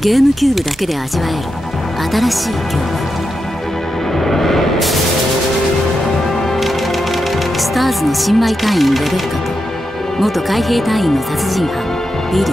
ゲームキューブだけで味わえる新しい恐怖スターズの新米隊員レベッカと元海兵隊員の殺人犯ビリー。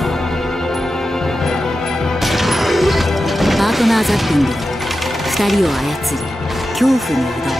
パートナーザッピングで2人を操り恐怖に挑む。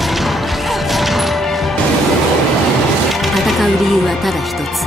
戦う理由はただ一つ。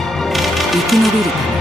生き延びるため。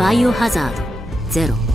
バイオハザードゼロ。